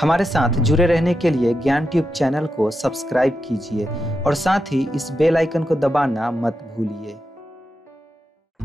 हमारे साथ जुड़े रहने के लिए ज्ञान ट्यूब चैनल को सब्सक्राइब कीजिए और साथ ही इस बेल आइकन को दबाना मत भूलिए।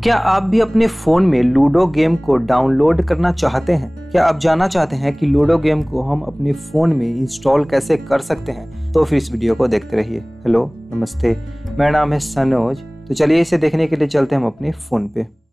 क्या आप भी अपने फ़ोन में लूडो गेम को डाउनलोड करना चाहते हैं? क्या आप जानना चाहते हैं कि लूडो गेम को हम अपने फ़ोन में इंस्टॉल कैसे कर सकते हैं? तो फिर इस वीडियो को देखते रहिए। हेलो, नमस्ते, मेरा नाम है सनोज। तो चलिए इसे देखने के लिए चलते हैं हम अपने फ़ोन पे।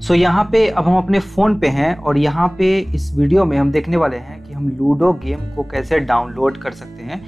सो so, यहाँ पे अब हम अपने फ़ोन पे हैं और यहाँ पे इस वीडियो में हम देखने वाले हैं कि हम लूडो गेम को कैसे डाउनलोड कर सकते हैं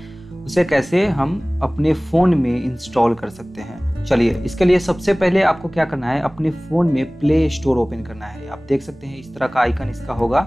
उसे कैसे हम अपने फ़ोन में इंस्टॉल कर सकते हैं। चलिए इसके लिए सबसे पहले आपको क्या करना है अपने फ़ोन में प्ले स्टोर ओपन करना है। आप देख सकते हैं इस तरह का आइकन इसका होगा।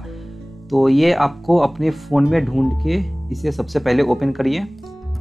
तो ये आपको अपने फ़ोन में ढूंढ के इसे सबसे पहले ओपन करिए।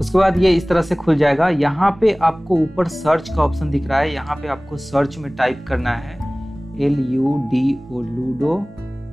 उसके बाद ये इस तरह से खुल जाएगा। यहाँ पे आपको ऊपर सर्च का ऑप्शन दिख रहा है। यहाँ पे आपको सर्च में टाइप करना है। L U D O Ludo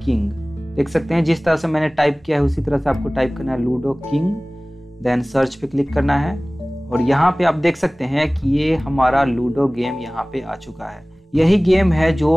King देख सकते हैं, जिस तरह से मैंने टाइप किया है, उसी तरह से आपको टाइप करना है लूडो किंग देन सर्च पे क्लिक करना है। और यहाँ पे आप देख सकते हैं कि ये हमारा लूडो गेम यहाँ पे आ चुका है। यही गेम है जो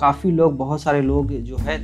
काफ़ी लोग, बहुत सारे लोग जो है,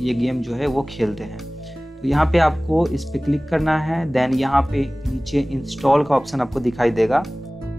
ये गेम जो है वो खेलते हैं। तो यहाँ पे आपको इस पर क्लिक करना है। देन यहाँ पे नीचे इंस्टॉल का ऑप्शन आपको दिखाई देगा।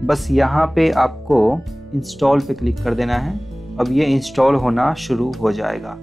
बस यहाँ पे आपको इंस्टॉल पे क्लिक कर देना है। अब ये इंस्टॉल होना शुरू हो जाएगा।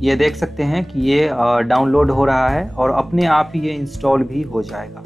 ये देख सकते हैं कि ये डाउनलोड हो रहा है और अपने आप ही ये इंस्टॉल भी हो जाएगा।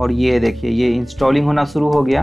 और ये देखिए, ये इंस्टॉलिंग होना शुरू हो गया।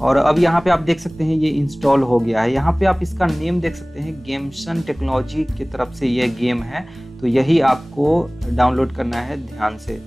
और अब यहाँ पे आप देख सकते हैं ये इंस्टॉल हो गया है। यहाँ पे आप इसका नेम देख सकते हैं गेमसन टेक्नोलॉजी की तरफ़ से ये गेम है। तो यही आपको डाउनलोड करना है ध्यान से।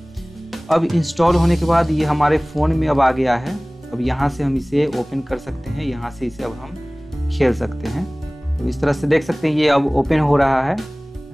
अब इंस्टॉल होने के बाद ये हमारे फ़ोन में अब आ गया है। अब यहाँ से हम इसे ओपन कर सकते हैं। यहाँ से इसे अब हम खेल सकते हैं। तो इस तरह से देख सकते हैं, ये अब ओपन हो रहा है।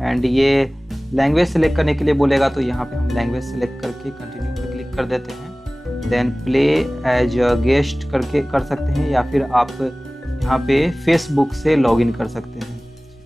एंड ये लैंग्वेज सेलेक्ट करने के लिए बोलेगा तो यहाँ पे हम लैंग्वेज सेलेक्ट करके कंटिन्यू पर क्लिक कर देते हैं। Then play as a guest करके कर सकते हैं या फिर आप यहाँ पे फेसबुक से लॉगिन कर सकते हैं।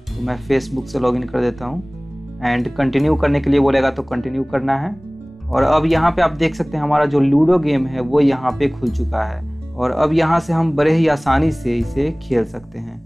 तो मैं फेसबुक से लॉगिन कर देता हूँ। एंड कंटिन्यू करने के लिए बोलेगा तो कंटिन्यू करना है। और अब यहाँ पे आप देख सकते हैं, हमारा जो लूडो गेम है वो यहाँ पे खुल चुका है। और अब यहाँ से हम बड़े ही आसानी से इसे खेल सकते हैं।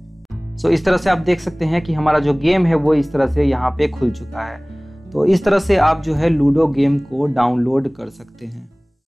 सो इस तरह से आप देख सकते हैं कि हमारा जो गेम है वो इस तरह से यहाँ पे खुल चुका है। तो इस तरह से आप जो है लूडो गेम को डाउनलोड कर सकते हैं।